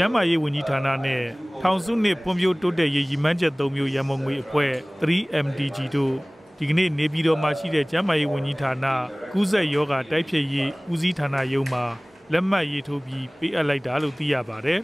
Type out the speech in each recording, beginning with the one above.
ကျန်းမာရေးဝန်ကြီးဌာနနဲ့ထောင်စုနှစ်ပွံ့ဖြိုးတိုးတက်ရေးရည်မှန်းချက်၃မျိုးရန်ပုံငွေအဖွဲ့ 3MDG တို့ဒီကနေ့နေပြည်တော်မှာရှိတဲ့ကျန်းမာရေးဝန်ကြီးဌာနကုသယောဂတိုက်ဖြည့်ရေးဦးစီးဌာနရုံးမှာလက်မှတ်ရေးထိုးပြီးပေးအပ်လိုက်တာလို့သိရပါတယ်။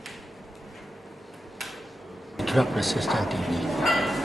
drug resistant TB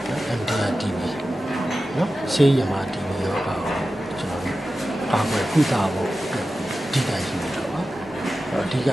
နော် MDR TB နော်ဆေးရမှာ TB ရောပါကျွန်တော်တို့ပါပွဲကုသဖို့အဓိကရှိနေတာပါ အဓိက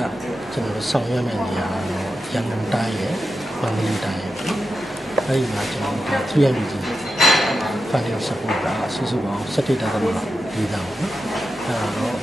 ကျွန်တော်တို့ဆောင်ရွက်မယ့်နေရာကတော့ရန်ကုန်တိုင်းရဲ့မန္တလေးတိုင်းရဲ့ပေါ့အဲဒီမှာကျွန်တော်တို့ 3MG funding support ကစုစုပေါင်း17တာသမဒေတာပေါ့နော်အဲဒါတော့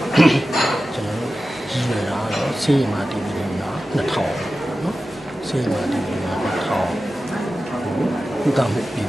ကျွန်တော်တို့ရည်ရွယ်တာကတော့ဆေးရမှာ TB တွေက2000နော်ဆေးရမှာ TB တွေက2000ကုသမှုပြု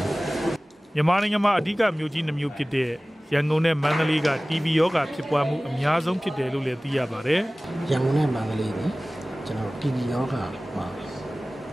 မြန်မာနိုင်ငံမှာအဓိကမြို့ကြီးနှမျိုးဖြစ်တဲ့ ရန်ကုန်နဲ့မန္တလေးက TB ရောဂါဖြစ်ပွားမှုအများဆုံးဖြစ်တယ်လို့လည်းသိရပါတယ် ရန်ကုန်နဲ့မန္တလေးนี่ကျွန်တော်တို့ TB ရောဂါမှာ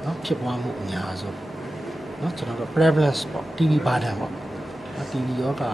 เนาะဖြစ်ပွားမှုအများဆုံးเนาะကျွန်တော်တို့ prevalence ပေါ့ TB burden ပေါ့နော် TB ရောဂါ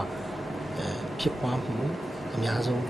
အဲဖြစ်ပွားမှုအများဆုံး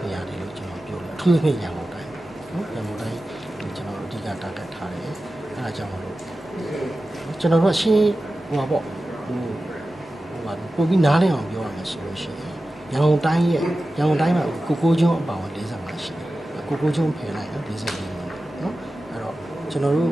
နေရာတွေလို့ကျွန်တော်ပြောလို့အထူးသဖြင့်ရန်ကုန်တိုင်းเนาะရန်ကုန်တိုင်းဒီကျွန်တော်တို့အဓိက target ထားတယ်အဲဒါကြောင့်မလို့ကျွန်တော်တို့ရှင်းဟိုပါပေါ့ဟို ဟိုပါပို့ပြီးနားလည်အောင်ပြောရမယ်ဆိုလို့ရှိရင်ရန်ကုန်တိုင်းရဲ့ရန်ကုန်တိုင်းမှာကိုကိုကျွန်းအပါဝင်45ရှိတယ်ကိုကိုကျွန်းဖယ်လိုက်နော်44မိနစ်နော်အဲ့တော့ကျွန်တော်တို့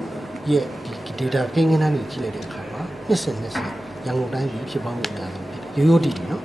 ရဲ့ဒီ data ကိန်းဂဏန်းတွေကြည့်လိုက်တဲ့အခါမှာနှစ်စဉ်နှစ်စဉ်ရန်ကုန်တိုင်းကြီးဖြစ်ပေါင်းမှုအများဆုံးဖြစ်တယ်ရိုးရိုးတီတီနော်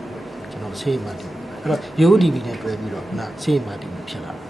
ကျွန်တော်ဆေးမှတီအဲ့တော့ရိုးရိုးတီတီနဲ့တွဲပြီးတော့ခုနဆေးမှတီဖြစ်လာတာ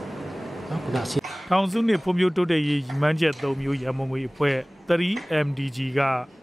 နော်ခုနဆေး။ ထောင်စုနှစ်ဖွံ့ဖြိုးတိုးတက်ရေးရည်မှန်းချက်၃မျိုးရန်ပုံငွေအဖွဲ့ 3MDG က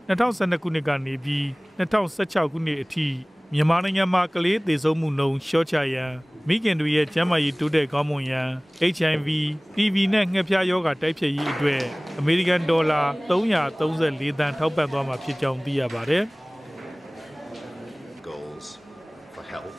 2012ခုနှစ်ကနေပြီး2016ခုနှစ်အထိမြန်မာနိုင်ငံမှာကလေးသေဆုံးမှုနှုန်းလျှော့ချရန်မိခင်တွေရဲ့ကျန်းမာရေးတိုးတက်ကောင်းမွန်ရန် HIV, TB နဲ့ငှက်ဖျားရောဂါတိုက်ဖျက်ရေးအတွက်အမေရိကန်ဒေါ်လာ334သန်းထောက်ပံ့သွားမှာဖြစ်ကြောင်းသိရပါတယ်။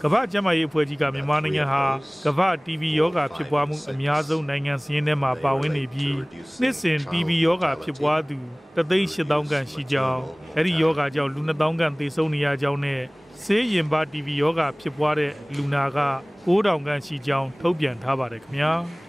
ကမ္ဘာ့ကျန်းမာရေးအဖွဲ့ကြီးကမြန်မာနိုင်ငံဟာကမ္ဘာ့ TB ရောဂါဖြစ်ပွားမှုအများဆုံးနိုင်ငံစည်းရင်းထဲမှာပါဝင်နေပြီးနှစ်စဉ် TB ရောဂါဖြစ်ပွားသူ3,800ခန့်ရှိကြောင်းအဲဒီရောဂါကြောင့်လူ2,000ခန့်သေဆုံးနေရကြောင်းနဲ့ဆေးရင်ပါ TB ရောဂါဖြစ်ပွားတဲ့လူနာက9,000ခန့်ရှိကြောင်းထုတ်ပြန်ထားပါတယ်ခင်ဗျာ။